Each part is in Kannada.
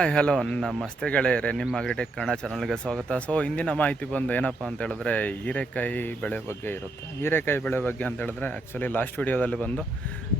ಹಾಯ್, ಹಲೋ, ನಮಸ್ತೆ ಗೆಳೆಯರೆ. ನಿಮ್ಮ ಅಗ್ರಿಟೆಕ್ ಕನ್ನಡ ಚಾನಲ್ಗೆ ಸ್ವಾಗತ. ಸೊ ಇಂದಿನ ಮಾಹಿತಿ ಬಂದು ಏನಪ್ಪ ಅಂತ ಹೇಳಿದ್ರೆ, ಹೀರೆಕಾಯಿ ಬೆಳೆ ಬಗ್ಗೆ ಇರುತ್ತೆ. ಹೀರೆಕಾಯಿ ಬೆಳೆ ಬಗ್ಗೆ ಅಂತ ಹೇಳಿದ್ರೆ ಆ್ಯಕ್ಚುಲಿ ಲಾಸ್ಟ್ ವಿಡಿಯೋದಲ್ಲಿ ಬಂದು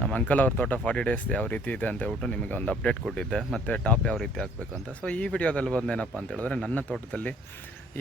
ನಮ್ಮ ಅಂಕಲ್ ಅವ್ರ ತೋಟ ಫಾರ್ಟಿ ಡೇಸ್ ಯಾವ ರೀತಿ ಇದೆ ಅಂತ ಹೇಳ್ಬಿಟ್ಟು ನಿಮಗೆ ಒಂದು ಅಪ್ಡೇಟ್ ಕೊಟ್ಟಿದ್ದೆ. ಮತ್ತು ಟಾಪ್ ಯಾವ ರೀತಿ ಹಾಕಬೇಕು ಅಂತ. ಸೊ ಈ ವಿಡಿಯೋದಲ್ಲಿ ಬಂದು ಏನಪ್ಪ ಅಂತ ಹೇಳಿದ್ರೆ, ನನ್ನ ತೋಟದಲ್ಲಿ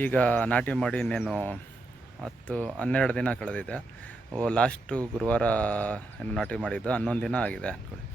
ಈಗ ನಾಟಿ ಮಾಡಿ ಇನ್ನೇನು ಹತ್ತು, ಹನ್ನೆರಡು ದಿನ ಕಳೆದಿದೆ. ಓ ಲಾಸ್ಟು ಗುರುವಾರ ಏನು ನಾಟಿ ಮಾಡಿದ್ದು? ಹನ್ನೊಂದು ದಿನ ಆಗಿದೆ ಅಂದ್ಕೊಳ್ಳಿ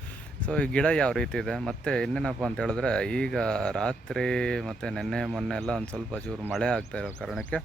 ಸೊ ಈ ಗಿಡ ಯಾವ ರೀತಿ ಇದೆ? ಮತ್ತು ಇನ್ನೇನಪ್ಪ ಅಂತ ಹೇಳಿದ್ರೆ, ಈಗ ರಾತ್ರಿ ಮತ್ತು ನೆನ್ನೆ, ಮೊನ್ನೆ ಎಲ್ಲ ಒಂದು ಸ್ವಲ್ಪ ಚೂರು ಮಳೆ ಆಗ್ತಾ ಇರೋ ಕಾರಣಕ್ಕೆ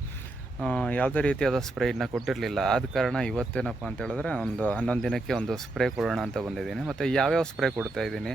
ಯಾವುದೇ ರೀತಿಯಾದ ಸ್ಪ್ರೇ ಇದನ್ನ ಕೊಟ್ಟಿರಲಿಲ್ಲ. ಆದ ಕಾರಣ ಇವತ್ತೇನಪ್ಪ ಅಂತ ಹೇಳಿದ್ರೆ, ಒಂದು ಹನ್ನೊಂದು ದಿನಕ್ಕೆ ಒಂದು ಸ್ಪ್ರೇ ಕೊಡೋಣ ಅಂತ ಬಂದಿದ್ದೀನಿ. ಮತ್ತು ಯಾವ್ಯಾವ ಸ್ಪ್ರೇ ಕೊಡ್ತಾ ಇದ್ದೀನಿ?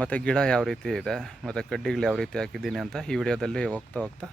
ಮತ್ತು ಗಿಡ ಯಾವ ರೀತಿ ಇದೆ? ಮತ್ತು ಕಡ್ಡಿಗಳು ಯಾವ ರೀತಿ ಹಾಕಿದ್ದೀನಿ ಅಂತ ಈ ವಿಡಿಯೋದಲ್ಲಿ ಹೋಗ್ತಾ ಹೋಗ್ತಾ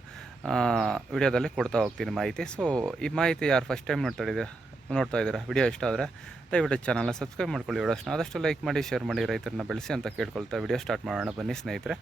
ವಿಡಿಯೋದಲ್ಲಿ ಕೊಡ್ತಾ ಹೋಗ್ತೀನಿ ಮಾಹಿತಿ. ಸೊ ಈ ಮಾಹಿತಿ ಯಾರು ಫಸ್ಟ್ ಟೈಮ್ ನೋಡ್ತಾ ಇದ್ದೀರಾ ನೋಡ್ತಾ ಇದ್ದೀರಾ ವಿಡಿಯೋ ಇಷ್ಟ ಆದರೆ ದಯವಿಟ್ಟು ಚಾನಲ್ನ ಸಬ್ಸ್ಕ್ರೈಬ್ ಮಾಡ್ಕೊಳ್ಳಿ. ವಿಡಿಯೋಸ್ನ ಆದಷ್ಟು ಲೈಕ್ ಮಾಡಿ ಶೇರ್ ಮಾಡಿ, ರೈತರನ್ನ ಬೆಳೆಸಿ ಅಂತ ಕೇಳ್ಕೊಳ್ತಾ ವಿಡಿಯೋ ಸ್ಟಾರ್ಟ್ ಮಾಡೋಣ. ಬನ್ನಿ ಸ್ನೇಹಿತರೆ.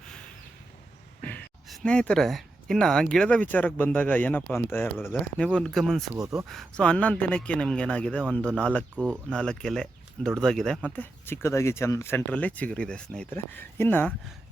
ಸ್ನೇಹಿತರೆ, ಇನ್ನು ಗಿಡದ ವಿಚಾರಕ್ಕೆ ಬಂದಾಗ ಏನಪ್ಪ ಅಂತ ಹೇಳಿದ್ರೆ ನೀವು ಗಮನಿಸ್ಬೋದು ಸೊ ಹನ್ನೊಂದು ದಿನಕ್ಕೆ ನಿಮ್ಗೇನಾಗಿದೆ ಒಂದು ನಾಲ್ಕು ನಾಲ್ಕು ಎಲೆ ದೊಡ್ಡದಾಗಿದೆ ಮತ್ತು ಚಿಕ್ಕದಾಗಿ ಚನ್ ಸೆಂಟ್ರಲ್ಲಿ ಚಿಗುರಿದೆ ಸ್ನೇಹಿತರೆ. ಇನ್ನು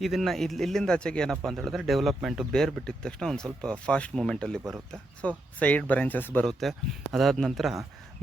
ಇದನ್ನು ಇಲ್ಲಿ ಇಲ್ಲಿಂದ ಆಚೆಗೆ ಏನಪ್ಪ ಅಂತ ಹೇಳಿದ್ರೆ ಡೆವಲಪ್ಮೆಂಟು ಬೇರ್ ಬಿಟ್ಟಿದ ತಕ್ಷಣ ಒಂದು ಸ್ವಲ್ಪ ಫಾಸ್ಟ್ ಮೂಮೆಂಟಲ್ಲಿ ಬರುತ್ತೆ. ಸೊ ಸೈಡ್ ಬ್ರಾಂಚಸ್ ಬರುತ್ತೆ. ಅದಾದ ನಂತರ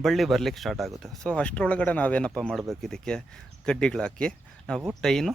ಬಳ್ಳಿ ಬರ್ಲಿಕ್ಕೆ ಸ್ಟಾರ್ಟ್ ಆಗುತ್ತೆ. ಸೊ ಅಷ್ಟರೊಳಗಡೆ ನಾವೇನಪ್ಪ ಮಾಡಬೇಕು ಇದಕ್ಕೆ? ಕಡ್ಡಿಗಳು ಹಾಕಿ, ನಾವು ಟೈನು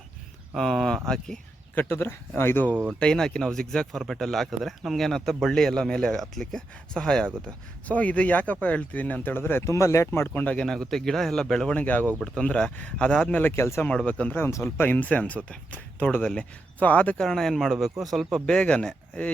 ಹಾಕಿ ಕಟ್ಟಿದ್ರೆ ಇದು ಟೈನ್ ಹಾಕಿ ನಾವು ಜಿಗ್ಜಾಗ್ ಫಾರ್ಮೆಟಲ್ಲಿ ಹಾಕಿದ್ರೆ ನಮಗೇನಂತ ಬಳ್ಳಿ ಎಲ್ಲ ಮೇಲೆ ಹತ್ತಲಿಕ್ಕೆ ಸಹಾಯ ಆಗುತ್ತೆ. ಸೊ ಇದು ಯಾಕಪ್ಪ ಹೇಳ್ತಿದ್ದೀನಿ ಅಂತ ಹೇಳಿದ್ರೆ, ತುಂಬ ಲೇಟ್ ಮಾಡ್ಕೊಂಡಾಗ ಏನಾಗುತ್ತೆ? ಗಿಡ ಎಲ್ಲ ಬೆಳವಣಿಗೆ ಆಗೋಗ್ಬಿಡ್ತಂದ್ರೆ ಅದಾದಮೇಲೆ ಕೆಲಸ ಮಾಡ್ಬೇಕಂದ್ರೆ ಒಂದು ಸ್ವಲ್ಪ ಹಿಂಸೆ ಅನಿಸುತ್ತೆ. ತೋಟದಲ್ಲಿ. ಸೊ ಆದ ಕಾರಣ ಏನು ಮಾಡಬೇಕು? ಸ್ವಲ್ಪ ಬೇಗನೆ.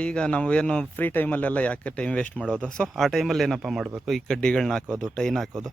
ಈಗ ನಾವು ಏನು ಫ್ರೀ ಟೈಮಲ್ಲೆಲ್ಲ ಯಾಕೆ ಟೈಮ್ ವೇಸ್ಟ್ ಮಾಡೋದು? ಸೊ ಆ ಟೈಮಲ್ಲಿ ಏನಪ್ಪ ಮಾಡಬೇಕು? ಈ ಕಡ್ಡಿಗಳನ್ನ ಹಾಕೋದು, ಟೈನ್ ಹಾಕೋದು,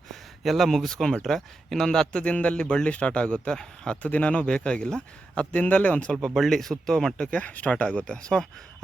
ಎಲ್ಲ ಮುಗಿಸ್ಕೊಂಬಿಟ್ರೆ ಇನ್ನೊಂದು ಹತ್ತು ದಿನದಲ್ಲಿ ಬಳ್ಳಿ ಸ್ಟಾರ್ಟ್ ಆಗುತ್ತೆ. ಹತ್ತು ದಿನವೂ ಬೇಕಾಗಿಲ್ಲ. ಹತ್ತು ದಿನದಲ್ಲೇ ಒಂದು ಸ್ವಲ್ಪ ಬಳ್ಳಿ ಸುತ್ತೋ ಮಟ್ಟಕ್ಕೆ ಸ್ಟಾರ್ಟ್ ಆಗುತ್ತೆ. ಸೊ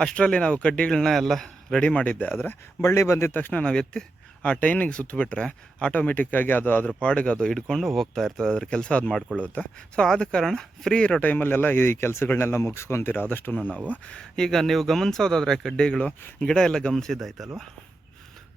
ಅಷ್ಟರಲ್ಲಿ ನಾವು ಕಡ್ಡಿಗಳನ್ನ ಎಲ್ಲ ರೆಡಿ ಮಾಡಿದ್ದೆ. ಆದರೆ ಬಳ್ಳಿ ಬಂದಿದ ತಕ್ಷಣ ನಾವು ಎತ್ತಿ ಆ ಟೈನಿಗೆ ಸುತ್ತಬಿಟ್ರೆ ಆಟೋಮೆಟಿಕ್ಕಾಗಿ ಅದು ಅದ್ರ ಪಾಡಿಗೆ ಅದು ಹಿಡ್ಕೊಂಡು ಹೋಗ್ತಾ ಇರ್ತದೆ, ಅದ್ರ ಕೆಲಸ ಅದು ಮಾಡ್ಕೊಳ್ಳುತ್ತೆ. ಸೊ ಆದ ಕಾರಣ ಫ್ರೀ ಇರೋ ಟೈಮಲ್ಲೆಲ್ಲ ಈ ಕೆಲಸಗಳನ್ನೆಲ್ಲ ಮುಗಿಸ್ಕೊತೀರ ಆದಷ್ಟು ನಾವು. ಈಗ ನೀವು ಗಮನಿಸೋದಾದ್ರೆ ಕಡ್ಡಿಗಳು, ಗಿಡ ಎಲ್ಲ ಗಮನಿಸಿದ್ದಾಯ್ತಲ್ವ?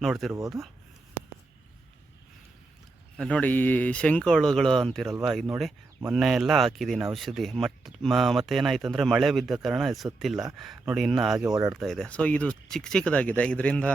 ನೋಡ್ತಿರ್ಬೋದು. ನೋಡಿ ಈ ಶಂಕುಳುಗಳು ಅಂತಿರಲ್ವ, ಇದು ನೋಡಿ. ಮೊನ್ನೆ ಎಲ್ಲ ಹಾಕಿದ್ದೀನಿ ಔಷಧಿ. ಮಟ್ ಮತ್ತೇನಾಯ್ತು ಅಂದರೆ ಮಳೆ ಬಿದ್ದ ಕಾರಣ ಸುತ್ತಿಲ್ಲ. ನೋಡಿ, ಇನ್ನೂ ಹಾಗೆ ಓಡಾಡ್ತಾ ಇದೆ. ಸೊ ಇದು ಚಿಕ್ಕ ಚಿಕ್ಕದಾಗಿದೆ. ಇದರಿಂದ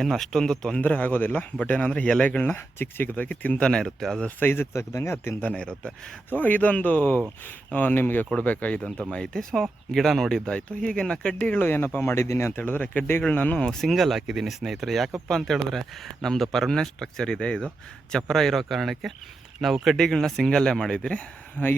ಏನು ಅಷ್ಟೊಂದು ತೊಂದರೆ ಆಗೋದಿಲ್ಲ. ಬಟ್ ಏನಂದರೆ ಎಲೆಗಳನ್ನ ಚಿಕ್ಕ ಚಿಕ್ಕದಾಗಿ ತಿಂತಾನೆ ಇರುತ್ತೆ. ಅದರ ಸೈಜಿಗೆ ತಕ್ಕದಂಗೆ ಅದು ತಿಂತಾನೆ ಇರುತ್ತೆ. ಸೊ ಇದೊಂದು ನಿಮಗೆ ಕೊಡಬೇಕಾಗಿದ್ದಂಥ ಮಾಹಿತಿ. ಸೊ ಗಿಡ ನೋಡಿದ್ದಾಯಿತು. ಹೀಗೆ ನಾ ಕಡ್ಡಿಗಳು ಏನಪ್ಪ ಮಾಡಿದ್ದೀನಿ ಅಂತ ಹೇಳಿದ್ರೆ ಕಡ್ಡಿಗಳು ನಾನು ಸಿಂಗಲ್ ಹಾಕಿದ್ದೀನಿ ಸ್ನೇಹಿತರೆ. ಯಾಕಪ್ಪ ಅಂತ ಹೇಳಿದ್ರೆ ನಮ್ಮದು ಪರ್ಮನೆಂಟ್ ಸ್ಟ್ರಕ್ಚರ್ ಇದೆ ಇದು. ಚಪ್ಪರ ಇರೋ ಕಾರಣಕ್ಕೆ ನಾವು ಕಡ್ಡಿಗಳನ್ನ ಸಿಂಗಲ್ಲೇ ಮಾಡಿದ್ದೀರಿ.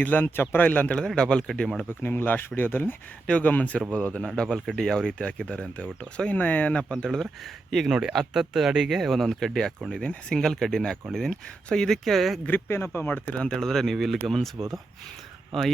ಇಲ್ಲಂತ ಚಪ್ಪರ ಇಲ್ಲ ಅಂತ ಹೇಳಿದ್ರೆ ಡಬಲ್ ಕಡ್ಡಿ ಮಾಡಬೇಕು. ನಿಮ್ಗೆ ಲಾಸ್ಟ್ ವಿಡಿಯೋದಲ್ಲಿ ನೀವು ಗಮನಿಸಿರ್ಬೋದು ಅದನ್ನು ಡಬಲ್ ಕಡ್ಡಿ ಯಾವ ರೀತಿ ಹಾಕಿದ್ದಾರೆ ಅಂತ ಹೇಳ್ಬಿಟ್ಟು. ಸೊ ಇನ್ನು ಏನಪ್ಪ ಅಂತ ಹೇಳಿದ್ರೆ ಈಗ ನೋಡಿ ಹತ್ತತ್ತು ಅಡಿಗೆ ಒಂದೊಂದು ಕಡ್ಡಿ ಹಾಕ್ಕೊಂಡಿದ್ದೀನಿ ಸಿಂಗಲ್ ಕಡ್ಡಿನೇ ಹಾಕ್ಕೊಂಡಿದ್ದೀನಿ ಸೊ ಇದಕ್ಕೆ ಗ್ರಿಪ್ ಏನಪ್ಪ ಮಾಡ್ತೀರಾ ಅಂತ ಹೇಳಿದ್ರೆ ನೀವು ಇಲ್ಲಿ ಗಮನಿಸ್ಬೋದು.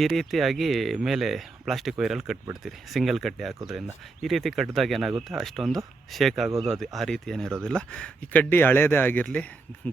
ಈ ರೀತಿಯಾಗಿ ಮೇಲೆ ಪ್ಲಾಸ್ಟಿಕ್ ವೈರಲ್ಲಿ ಕಟ್ಬಿಡ್ತೀರಿ, ಸಿಂಗಲ್ ಕಡ್ಡಿ ಹಾಕೋದ್ರಿಂದ. ಈ ರೀತಿ ಕಟ್ಟಿದಾಗ ಏನಾಗುತ್ತೆ? ಅಷ್ಟೊಂದು ಶೇಕ್ ಆಗೋದು ಅದು, ಆ ರೀತಿ ಏನಿರೋದಿಲ್ಲ ಈ ಕಡ್ಡಿ ಹಳೇದೇ ಆಗಿರಲಿ,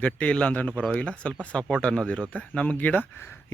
ಗಟ್ಟಿ ಇಲ್ಲ ಅಂದ್ರೂ ಪರವಾಗಿಲ್ಲ, ಸ್ವಲ್ಪ ಸಪೋರ್ಟ್ ಅನ್ನೋದಿರುತ್ತೆ ನಮ್ಮ ಗಿಡ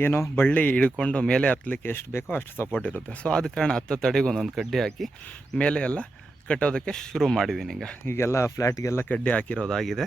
ಏನೋ ಬಳ್ಳಿ ಹಿಡ್ಕೊಂಡು ಮೇಲೆ ಹತ್ತಲಿಕ್ಕೆ ಎಷ್ಟು ಬೇಕೋ ಅಷ್ಟು ಸಪೋರ್ಟ್ ಇರುತ್ತೆ. ಸೊ ಆದ ಕಾರಣ ಹತ್ತು ತಡೆಗೆ ಒಂದೊಂದು ಕಡ್ಡಿ ಹಾಕಿ ಮೇಲೆ ಎಲ್ಲ ಕಟ್ಟೋದಕ್ಕೆ ಶುರು ಮಾಡಿದ್ದೀನಿ ಈಗ. ಈಗೆಲ್ಲ ಫ್ಲ್ಯಾಟ್ಗೆಲ್ಲ ಕಡ್ಡಿ ಹಾಕಿರೋದಾಗಿದೆ.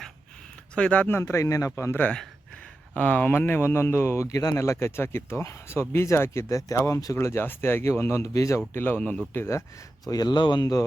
ಸೊ ಇದಾದ ನಂತರ ಇನ್ನೇನಪ್ಪ ಅಂದರೆ ಮೊನ್ನೆ ಒಂದೊಂದು ಗಿಡನೆಲ್ಲ ಕಚ್ಚಾಕಿತ್ತು. ಸೊ ಬೀಜ ಹಾಕಿದ್ದೆ. ತ್ಯಾವಾಂಶಗಳು ಜಾಸ್ತಿ ಆಗಿ ಒಂದೊಂದು ಬೀಜ ಹುಟ್ಟಿಲ್ಲ, ಒಂದೊಂದು ಹುಟ್ಟಿದೆ. ಸೊ ಎಲ್ಲ ಒಂದು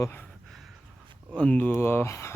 ಒಂದು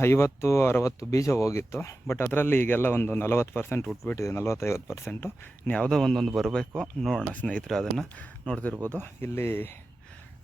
ಐವತ್ತು, ಅರವತ್ತು ಬೀಜ ಹೋಗಿತ್ತು. ಬಟ್ ಅದರಲ್ಲಿ ಈಗೆಲ್ಲ ಒಂದು ನಲವತ್ತು ಪರ್ಸೆಂಟ್ ಹುಟ್ಬಿಟ್ಟಿದೆ, ನಲವತ್ತೈವತ್ತು ಪರ್ಸೆಂಟು ಇನ್ನು ಯಾವುದೋ ಒಂದೊಂದು ಬರಬೇಕು. ನೋಡೋಣ ಸ್ನೇಹಿತರೆ ಅದನ್ನು. ನೋಡ್ತಿರ್ಬೋದು. ಇಲ್ಲಿ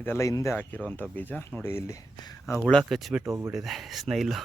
ಇದೆಲ್ಲ ಹಿಂದೆ ಹಾಕಿರೋವಂಥ ಬೀಜ. ನೋಡಿ ಇಲ್ಲಿ. ಆ ಹುಳ ಕಚ್ಚಿಬಿಟ್ಟು ಹೋಗ್ಬಿಟ್ಟಿದೆ. ಸ್ನೈಲು.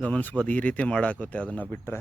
ಗಮನಿಸ್ಬೋದು ಈ ರೀತಿ ಮಾಡಾಕುತ್ತೆ ಅದನ್ನು ಬಿಟ್ಟರೆ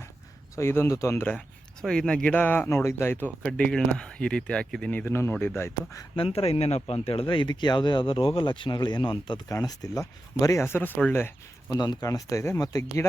ಸೊ ಇದೊಂದು ತೊಂದರೆ. ಸೊ ಇದನ್ನ ಗಿಡ ನೋಡಿದ್ದಾಯಿತು ಕಡ್ಡಿಗಳನ್ನ ಈ ರೀತಿ ಹಾಕಿದ್ದೀನಿ, ಇದನ್ನು ನೋಡಿದ್ದಾಯಿತು. ನಂತರ ಇನ್ನೇನಪ್ಪ ಅಂತ ಹೇಳಿದ್ರೆ, ಇದಕ್ಕೆ ಯಾವುದೇ ಯಾವುದೋ ರೋಗ ಲಕ್ಷಣಗಳು ಏನು ಅಂಥದ್ದು ಕಾಣಿಸ್ತಿಲ್ಲ. ಬರೀ ಹಸಿರು ಸೊಳ್ಳೆ ಒಂದೊಂದು ಕಾಣಿಸ್ತಾ ಇದೆ. ಮತ್ತು ಗಿಡ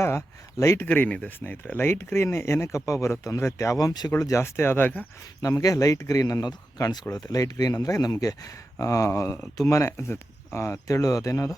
ಲೈಟ್ ಗ್ರೀನ್ ಇದೆ ಸ್ನೇಹಿತರೆ. ಲೈಟ್ ಗ್ರೀನ್ ಏನಕ್ಕಪ್ಪ ಬರುತ್ತೆ ಅಂದರೆ, ತ್ಯಾವಾಂಶಗಳು ಜಾಸ್ತಿ ಆದಾಗ ನಮಗೆ ಲೈಟ್ ಗ್ರೀನ್ ಅನ್ನೋದು ಕಾಣಿಸ್ಕೊಳ್ಳುತ್ತೆ. ಲೈಟ್ ಗ್ರೀನ್ ಅಂದರೆ ನಮಗೆ ತುಂಬಾ ತೆಳು, ಅದೇನದು?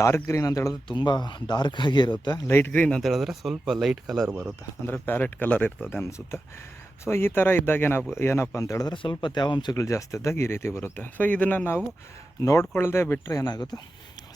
ಡಾರ್ಕ್ ಗ್ರೀನ್ ಅಂತ ಹೇಳಿದ್ರೆ ತುಂಬ ಡಾರ್ಕ್ ಆಗಿ ಇರುತ್ತೆ. ಲೈಟ್ ಗ್ರೀನ್ ಅಂತ ಹೇಳಿದ್ರೆ ಸ್ವಲ್ಪ ಲೈಟ್ ಕಲರ್ ಬರುತ್ತೆ. ಅಂದರೆ ಪ್ಯಾರೆಟ್ ಕಲರ್ ಇರ್ತದೆ ಅನಿಸುತ್ತೆ. ಸೊ ಈ ಥರ ಇದ್ದಾಗ ಏನಪ್ಪ ಏನಪ್ಪ ಅಂತ ಹೇಳಿದ್ರೆ ಸ್ವಲ್ಪ ತೇವಾಂಶಗಳು ಜಾಸ್ತಿ ಇದ್ದಾಗ ಈ ರೀತಿ ಬರುತ್ತೆ. ಸೊ ಇದನ್ನು ನಾವು ನೋಡ್ಕೊಳ್ಳದೆ ಬಿಟ್ಟರೆ ಏನಾಗುತ್ತೆ?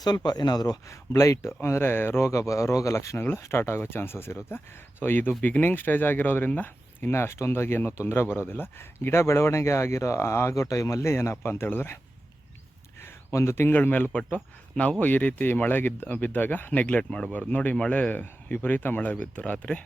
ಸ್ವಲ್ಪ ಏನಾದರೂ ಬ್ಲೈಟ್ ಅಂದರೆ ರೋಗ ಬ, ರೋಗ ಲಕ್ಷಣಗಳು ಸ್ಟಾರ್ಟ್ ಆಗೋ ಚಾನ್ಸಸ್ ಇರುತ್ತೆ. ಸೊ ಇದು ಬಿಗಿನಿಂಗ್ ಸ್ಟೇಜ್ ಆಗಿರೋದ್ರಿಂದ ಇನ್ನೂ ಅಷ್ಟೊಂದಾಗಿ ಏನೂ ತೊಂದರೆ ಬರೋದಿಲ್ಲ. ಗಿಡ ಬೆಳವಣಿಗೆ ಆಗಿರೋ, ಆಗೋ ಟೈಮಲ್ಲಿ ಏನಪ್ಪ ಅಂತ ಹೇಳಿದ್ರೆ ಒಂದು ತಿಂಗಳ ಮೇಲ್ಪಟ್ಟು ನಾವು ಈ ರೀತಿ ಮಳೆಗಿದ್ದ ಬಿದ್ದಾಗ ನೆಗ್ಲೆಕ್ಟ್ ಮಾಡಬಾರ್ದು. ನೋಡಿ, ಮಳೆ ವಿಪರೀತ ಮಳೆ ಬಿತ್ತು ರಾತ್ರಿ.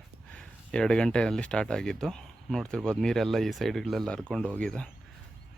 ಎರಡು ಗಂಟೆಯಲ್ಲಿ ಸ್ಟಾರ್ಟ್ ಆಗಿದ್ದು. ನೋಡ್ತಿರ್ಬೋದು, ನೀರೆಲ್ಲ ಈ ಸೈಡ್ಗಳೆಲ್ಲ ಹರ್ಕೊಂಡು ಹೋಗಿದೆ.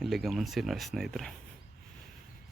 ಇಲ್ಲಿ ಗಮನಿಸಿ ನೋಡಿ ಸ್ನೇಹಿತರೆ.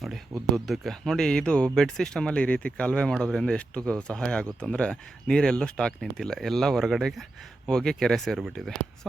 ನೋಡಿ ಉದ್ದುದ್ದಕ್ಕೆ ನೋಡಿ, ಇದು ಬೆಡ್ ಸಿಸ್ಟಮಲ್ಲಿ ಈ ರೀತಿ ಕಾಲುವೆ ಮಾಡೋದ್ರಿಂದ ಎಷ್ಟು ಸಹಾಯ ಆಗುತ್ತಂದರೆ ನೀರೆಲ್ಲೂ ಸ್ಟಾಕ್ ನಿಂತಿಲ್ಲ. ಎಲ್ಲ ಹೊರಗಡೆಗೆ ಹೋಗಿ ಕೆರೆ ಸೇರಿಬಿಟ್ಟಿದೆ. ಸೊ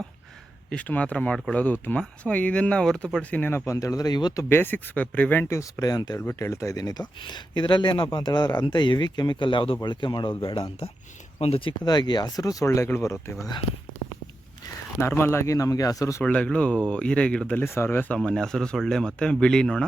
ಇಷ್ಟು ಮಾತ್ರ ಮಾಡ್ಕೊಳ್ಳೋದು ಉತ್ತಮ. ಸೊ ಇದನ್ನು ಹೊರತುಪಡಿಸಿ ಇನ್ನೇನಪ್ಪ ಅಂತ ಹೇಳಿದ್ರೆ, ಇವತ್ತು ಬೇಸಿಕ್ ಸ್ಪ್ರೇ ಪ್ರಿವೆಂಟಿವ್ ಸ್ಪ್ರೇ ಅಂತ ಹೇಳ್ಬಿಟ್ಟು ಹೇಳ್ತಾ ಇದ್ದೀನಿ ಇದು. ಇದರಲ್ಲಿ ಏನಪ್ಪ ಅಂತ ಹೇಳಿದ್ರೆ, ಅಂಥ ಹೆವಿ ಕೆಮಿಕಲ್ ಯಾವುದು ಬಳಕೆ ಮಾಡೋದು ಬೇಡ ಅಂತ. ಒಂದು ಚಿಕ್ಕದಾಗಿ ಹಸಿರು ಸೊಳ್ಳೆಗಳು ಬರುತ್ತೆ ಇವಾಗ. ನಾರ್ಮಲ್ಲಾಗಿ ನಮಗೆ ಹಸಿರು ಸೊಳ್ಳೆಗಳು ಹೀರೆ ಗಿಡದಲ್ಲಿ ಸರ್ವೇ ಸಾಮಾನ್ಯ ಹಸಿರು ಸೊಳ್ಳೆ ಮತ್ತು ಬಿಳಿ ನೊಣ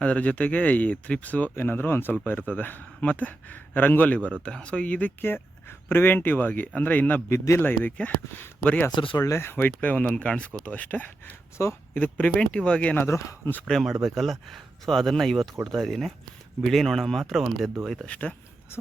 ಅದರ ಜೊತೆಗೆ ಈ ಥ್ರಿಪ್ಸು ಏನಾದರೂ ಒಂದು ಸ್ವಲ್ಪ ಇರ್ತದೆ. ಮತ್ತು ರಂಗೋಲಿ ಬರುತ್ತೆ. ಸೊ ಇದಕ್ಕೆ ಪ್ರಿವೆಂಟಿವ್ ಆಗಿ, ಅಂದರೆ ಇನ್ನೂ ಬಿದ್ದಿಲ್ಲ ಇದಕ್ಕೆ, ಬರೀ ಹಸಿರು ಸೊಳ್ಳೆ ವೈಟ್ ಪ್ಲೇ ಒಂದೊಂದು ಕಾಣಿಸ್ಕೋತು ಅಷ್ಟೇ. ಸೊ ಇದಕ್ಕೆ ಪ್ರಿವೆಂಟಿವ್ ಆಗಿ ಏನಾದರೂ ಒಂದು ಸ್ಪ್ರೇ ಮಾಡಬೇಕಲ್ಲ? ಸೊ ಅದನ್ನು ಇವತ್ತು ಕೊಡ್ತಾ ಇದ್ದೀನಿ. ಬಿಳಿ ನೊಣ ಮಾತ್ರ ಒಂದು ಎದ್ದು ಹೋಯ್ತು ಅಷ್ಟೇ. ಸೊ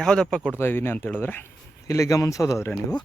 ಯಾವುದಪ್ಪ ಕೊಡ್ತಾ ಇದ್ದೀನಿ ಅಂತ ಹೇಳಿದ್ರೆ, ಇಲ್ಲಿ ಗಮನಿಸೋದಾದರೆ ನೀವು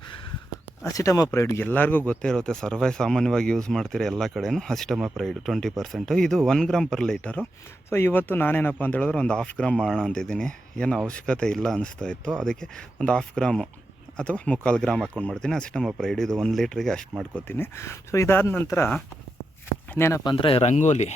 ಅಸಿಟಮ ಪ್ರೈಡ್ ಎಲ್ಲರಿಗೂ ಗೊತ್ತೇ ಇರುತ್ತೆ, ಸರ್ವೈ ಸಾಮಾನ್ಯವಾಗಿ ಯೂಸ್ ಮಾಡ್ತೀರ ಎಲ್ಲ ಕಡೆಯೂ ಅಸಿಟಮ ಪ್ರೈಡ್ ಟ್ವೆಂಟಿ ಪರ್ಸೆಂಟು. ಇದು one gram per litre. So ಇವತ್ತು ನಾನೇನಪ್ಪ ಅಂತ ಹೇಳಿದ್ರೆ ಒಂದು ಹಾಫ್ ಗ್ರಾಮ್ ಮಾಡೋಣ ಅಂತಿದ್ದೀನಿ. ಏನು ಅವಶ್ಯಕತೆ ಇಲ್ಲ ಅನಿಸ್ತಾ ಇತ್ತು. ಅದಕ್ಕೆ ಒಂದು ಹಾಫ್ ಗ್ರಾಮು ಅಥವಾ ಮುಕ್ಕಾಲು ಗ್ರಾಮ್ ಹಾಕ್ಕೊಂಡು ಮಾಡ್ತೀನಿ. ಅಸಿಟಮ ಪ್ರೈಡ್ ಇದು ಒಂದು ಲೀಟ್ರಿಗೆ ಅಷ್ಟು ಮಾಡ್ಕೋತೀನಿ. ಸೊ ಇದಾದ ನಂತರ ಇನ್ನೇನಪ್ಪ ಅಂದರೆ ರಂಗೋಲಿ.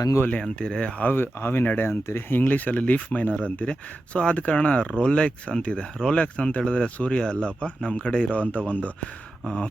ರಂಗೋಲಿ ಅಂತೀರಿ, ಹಾವಿ, ಹಾವಿನಡೆ ಅಂತೀರಿ, ಇಂಗ್ಲೀಷಲ್ಲಿ ಲೀಫ್ ಮೈನರ್ ಅಂತೀರಿ. ಸೊ ಆದ ಕಾರಣ ರೋಲೆಕ್ಸ್ ಅಂತಿದೆ. ರೋಲೆಕ್ಸ್ ಅಂತ ಹೇಳಿದ್ರೆ ಸೂರ್ಯ ಅಲ್ಲಪ್ಪ ನಮ್ಮ ಕಡೆ ಇರೋವಂಥ ಒಂದು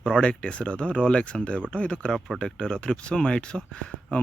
ಪ್ರಾಡಕ್ಟ್ ಹೆಸರದು ರೋಲೆಕ್ಸ್ ಅಂತ ಹೇಳ್ಬಿಟ್ಟು ಇದು ಕ್ರಾಪ್ ಪ್ರೊಟೆಕ್ಟರ್ ಥ್ರಿಪ್ಸು ಮೈಟ್ಸು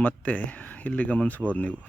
ಮತ್ತು ಇಲ್ಲಿ ಗಮನಿಸ್ಬೋದು ನೀವು.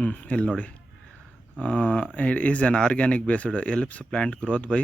ಹ್ಞೂ ಇಲ್ಲಿ ನೋಡಿ. Is an organic based helps plant growth by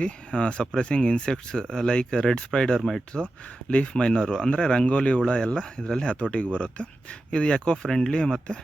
suppressing insects like red spider mites leaf miner ಅಂದರೆ ರಂಗೋಲಿ ಹುಳ ಎಲ್ಲ ಇದರಲ್ಲಿ ಹತೋಟಿಗೆ ಬರುತ್ತೆ. ಇದು ಎಕೋ ಫ್ರೆಂಡ್ಲಿ ಮತ್ತು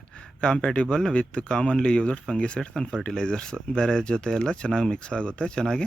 compatible with commonly used fungicides and fertilisers ಬೇರೆ ಜೊತೆ ಎಲ್ಲ ಚೆನ್ನಾಗಿ ಮಿಕ್ಸ್ ಆಗುತ್ತೆ, ಚೆನ್ನಾಗಿ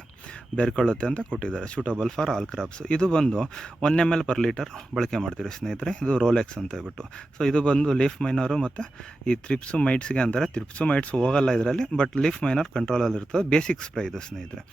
ಬೇರ್ಕೊಳ್ಳುತ್ತೆ ಅಂತ ಕೊಟ್ಟಿದ್ದಾರೆ. ಸೂಟಬಲ್ ಫಾರ್ ಆಲ್ ಕ್ರಾಪ್ಸ್ ಇದು ಬಂದು one M L per litre ಬಳಕೆ ಮಾಡ್ತೀರಿ ಸ್ನೇಹಿತರೆ. ಇದು ರೋಲೆಕ್ಸ್ ಅಂತ ಹೇಳ್ಬಿಟ್ಟು. ಸೊ ಇದು ಬಂದು ಲೀಫ್ ಮೈನರು ಮತ್ತು ಈ ತ್ರಿಪ್ಸು ಮೈಟ್ಸ್ಗೆ ಅಂತಾರೆ. ತ್ರಿಪ್ಸು ಮೈಟ್ಸ್ ಹೋಗಲ್ಲ ಇದರಲ್ಲಿ ಬಟ್ ಲೀಫ್ ಮೈನರ್ ಕಂಟ್ರೋಲಲ್ಲಿ ಇರ್ತದೆ. ಬೇಸಿಕ್ ಸ್ಪ್ರೇ ಇದು ಸ್ನೇಹಿತರೆ.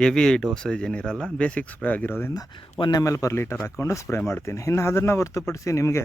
ಹೆವಿ ಡೋಸೇಜ್ ಏನಿರಲ್ಲ ಬೇಸಿಕ್ ಸ್ಪ್ರೇ ಆಗಿರೋದ್ರಿಂದ one M L per litre ಹಾಕ್ಕೊಂಡು ಸ್ಪ್ರೇ ಮಾಡ್ತೀನಿ. ಇನ್ನು ಅದನ್ನು ಹೊರತುಪಡಿಸಿ ನಿಮಗೆ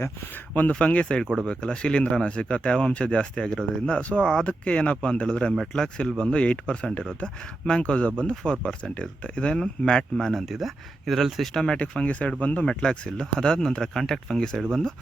ಒಂದು ಫಂಗಿಸೈಡ್ ಕೊಡಬೇಕಲ್ಲ, ಶಿಲೀಂಧ್ರನಾಶಕ, ತೇವಾಂಶ ಜಾಸ್ತಿ ಆಗಿರೋದ್ರಿಂದ ಸೊ ಅದಕ್ಕೆ ಏನಪ್ಪ ಅಂತ ಹೇಳಿದ್ರೆ ಮೆಟ್ಲಾಕ್ಸಿಲ್ ಬಂದು ಏಯ್ಟ್ ಪರ್ಸೆಂಟ್ ಇರುತ್ತೆ, ಮ್ಯಾಂಕೋಸ ಬಂದು ಫೋರ್ ಪರ್ಸೆಂಟ್ ಇರುತ್ತೆ. ಇದೇನು ಮ್ಯಾಟ್ ಮ್ಯಾನ್ ಅಂತಿದೆ. ಇದರಲ್ಲಿ ಸಿಸ್ಟಮ್ಯಾಟಿಕ್ ಫಂಗಿಸೈಡ್ ಬಂದು ಮೆಟ್ಲಾಕ್ಸಿಲ್, ಅದಾದ ನಂತರ ಕಾಂಟ್ಯಾಕ್ಟ್ ಫಂಗಿಸೈಡ್ ಬಂದು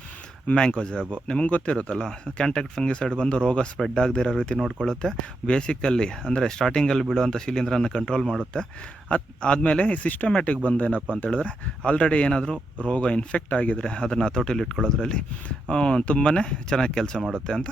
ಮ್ಯಾಂಕೋಜಾಬು ನಿಮಗೆ ಗೊತ್ತಿರುತ್ತಲ್ಲ ಕ್ಯಾಂಟ್ಯಾಕ್ಟ್ ಫಂಗಿಸೈಡ್ ಬಂದು ರೋಗ ಸ್ಪ್ರೆಡ್ ಆಗದಿರೋ ರೀತಿ ನೋಡ್ಕೊಳ್ಳುತ್ತೆ. ಬೇಸಿಕಲ್ಲಿ ಅಂದರೆ ಸ್ಟಾರ್ಟಿಂಗಲ್ಲಿ ಬೀಳುವಂಥ ಶಿಲೀಂಧ್ರನ ಕಂಟ್ರೋಲ್ ಮಾಡುತ್ತೆ. ಅದು ಆದಮೇಲೆ ಈ ಸಿಸ್ಟಮ್ಯಾಟಿಕ್ ಬಂದು ಏನಪ್ಪ ಅಂತ ಹೇಳಿದ್ರೆ ಆಲ್ರೆಡಿ ಏನಾದರೂ ರೋಗ ಇನ್ಫೆಕ್ಟ್ ಆಗಿದ್ದರೆ ಅದನ್ನು ಹತೋಟಿಲಿ ಇಟ್ಕೊಳ್ಳೋದ್ರಲ್ಲಿ ತುಂಬಾ ಚೆನ್ನಾಗಿ ಕೆಲಸ ಮಾಡುತ್ತೆ ಅಂತ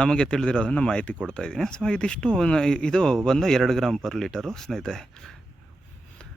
ನಮಗೆ ತಿಳಿದಿರೋದನ್ನು ಮಾಹಿತಿ ಕೊಡ್ತಾ ಇದ್ದೀನಿ. ಸೊ ಇದಿಷ್ಟು, ಇದು ಬಂದು ಎರಡು ಗ್ರಾಮ್ ಪರ್ ಲೀಟರು ಸ್ನೇಹಿತರೆ.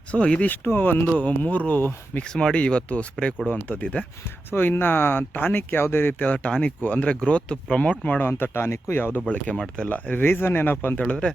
ಸೊ ಇದಿಷ್ಟು ಒಂದು ಮೂರು ಮಿಕ್ಸ್ ಮಾಡಿ ಇವತ್ತು ಸ್ಪ್ರೇ ಕೊಡುವಂಥದ್ದಿದೆ. ಸೊ ಇನ್ನು ಟಾನಿಕ್ ಯಾವುದೇ ರೀತಿಯಾದ ಟಾನಿಕ್ಕು ಅಂದರೆ ಗ್ರೋತ್ ಪ್ರಮೋಟ್ ಮಾಡುವಂಥ ಟಾನಿಕ್ಕು ಯಾವುದೂ ಬಳಕೆ ಮಾಡ್ತಾ ಇಲ್ಲ. ರೀಸನ್ ಏನಪ್ಪ ಅಂತ ಹೇಳಿದ್ರೆ,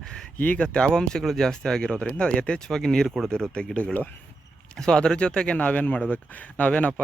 ಈಗ ತ್ಯಾವಾಂಶಗಳು ಜಾಸ್ತಿ ಆಗಿರೋದ್ರಿಂದ ಯಥೇಚ್ಛವಾಗಿ ನೀರು ಕೊಡದಿರುತ್ತೆ ಗಿಡಗಳು. ಸೊ ಅದರ ಜೊತೆಗೆ ನಾವೇನು ಮಾಡಬೇಕು? ನಾವೇನಪ್ಪ,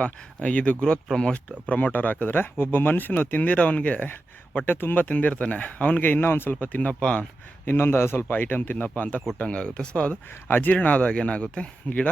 ಇದು ಗ್ರೋತ್ ಪ್ರಮೋಟ್ ಪ್ರಮೋಟರ್ ಹಾಕಿದ್ರೆ ಒಬ್ಬ ಮನುಷ್ಯನು ತಿಂದಿರೋವನಿಗೆ ಹೊಟ್ಟೆ ತುಂಬ ತಿಂದಿರ್ತಾನೆ. ಅವನಿಗೆ ಇನ್ನೂ ಒಂದು ಸ್ವಲ್ಪ ತಿನ್ನಪ್ಪ, ಇನ್ನೊಂದು ಸ್ವಲ್ಪ ಐಟಮ್ ತಿನ್ನಪ್ಪ ಅಂತ ಕೊಟ್ಟಂಗಾಗುತ್ತೆ. ಸೊ ಅದು ಅಜೀರ್ಣ ಆದಾಗ ಏನಾಗುತ್ತೆ? ಗಿಡ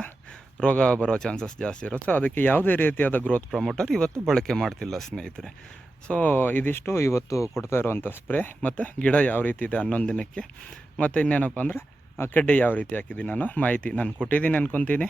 ರೋಗ ಬರೋ ಚಾನ್ಸಸ್ ಜಾಸ್ತಿ ಇರುತ್ತೆ. ಅದಕ್ಕೆ ಯಾವುದೇ ರೀತಿಯಾದ ಗ್ರೋತ್ ಪ್ರಮೋಟರ್ ಇವತ್ತು ಬಳಕೆ ಮಾಡ್ತಿಲ್ಲ ಸ್ನೇಹಿತರೆ. ಸೊ ಇದಿಷ್ಟು ಇವತ್ತು ಕೊಡ್ತಾ ಇರುವಂಥ ಸ್ಪ್ರೇ ಮತ್ತು ಗಿಡ ಯಾವ ರೀತಿ ಇದೆ ಹನ್ನೊಂದು ದಿನಕ್ಕೆ? ಮತ್ತು ಇನ್ನೇನಪ್ಪ ಅಂದರೆ ಕಡ್ಡೆ ಯಾವ ರೀತಿ ಹಾಕಿದ್ದೀನಿ ನಾನು? ಮಾಹಿತಿ ನಾನು ಕೊಟ್ಟಿದ್ದೀನಿ ಅನ್ಕೊತೀನಿ.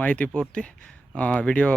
ಮಾಹಿತಿ ಪೂರ್ತಿ ವಿಡಿಯೋ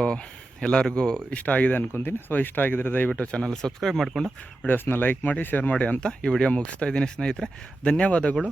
ಎಲ್ಲರಿಗೂ ಇಷ್ಟ ಆಗಿದೆ ಅನ್ಕೊತೀನಿ. ಸೊ ಇಷ್ಟ ಆಗಿದ್ರೆ ದಯವಿಟ್ಟು ಚಾನಲ್ ಸಬ್ಸ್ಕ್ರೈಬ್ ಮಾಡಿಕೊಂಡು ವಿಡಿಯೋಸ್ನ ಲೈಕ್ ಮಾಡಿ ಶೇರ್ ಮಾಡಿ ಅಂತ ಈ ವಿಡಿಯೋ ಮುಗಿಸ್ತಾ ಇದ್ದೀನಿ ಸ್ನೇಹಿತರೆ. ಧನ್ಯವಾದಗಳು.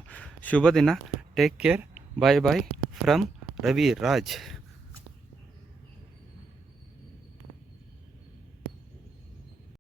ಶುಭ ದಿನ. Take care bye bye from Ravi Raj